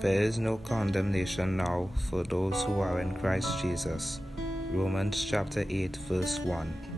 There is no condemnation now for those who are in Christ Jesus. Romans chapter 8, verse 1.